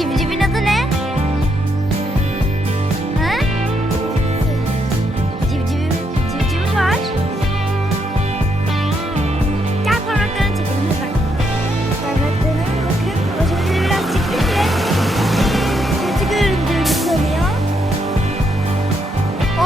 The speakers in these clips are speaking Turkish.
Civcivin adı ne? Ha? Civcivim, civcivim var. Gel parmaklarını çekelim lütfen. Parmaklarına bakın. O şimdi biraz çıktı bile. Kötü göründüğünü sanıyor.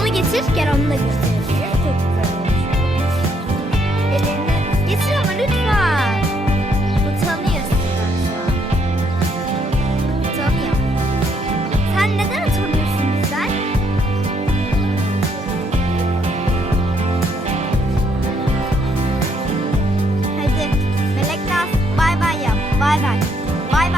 Onu getir, gel onu da gösterelim.